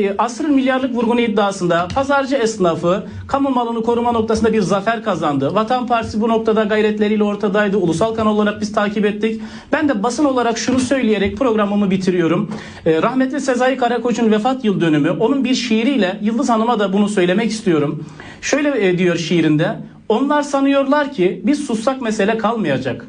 E, Asrın milyarlık vurgunu iddiasında pazarcı esnafı kamu malını koruma noktasında bir zafer kazandı. Vatan Partisi bu noktada gayretleriyle ortadaydı. Ulusal kanal olarak biz takip ettik. Ben de basın olarak şunu söyleyerek programımı bitiriyorum. E, rahmetli Sezai Karakoç'un vefat yıl dönümü. Onun bir şiiriyle Yıldız Hanım'a da bunu söylemek istiyorum. Şöyle e, diyor şiirinde. Onlar sanıyorlar ki biz sussak mesele kalmayacak.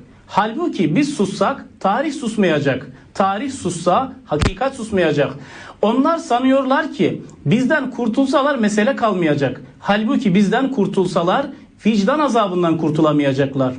Halbuki biz sussak tarih susmayacak. Tarih sussa hakikat susmayacak. Onlar sanıyorlar ki bizden kurtulsalar mesele kalmayacak. Halbuki bizden kurtulsalar vicdan azabından kurtulamayacaklar.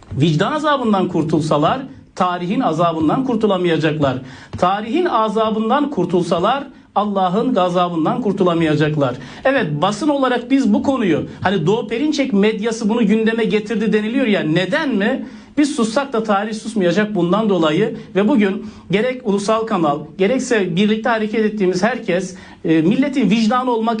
Vicdan azabından kurtulsalar tarihin azabından kurtulamayacaklar. Tarihin azabından kurtulsalar Allah'ın gazabından kurtulamayacaklar. Evet basın olarak biz bu konuyu hani Doğu Perinçek medyası bunu gündeme getirdi deniliyor ya neden mi? Biz sussak da tarih susmayacak bundan dolayı ve bugün gerek ulusal kanal gerekse birlikte hareket ettiğimiz herkes e, milletin vicdanı olmak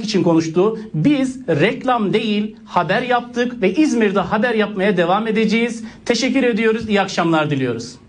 için konuştu. Biz reklam değil haber yaptık ve İzmir'de haber yapmaya devam edeceğiz. Teşekkür ediyoruz. İyi akşamlar diliyoruz.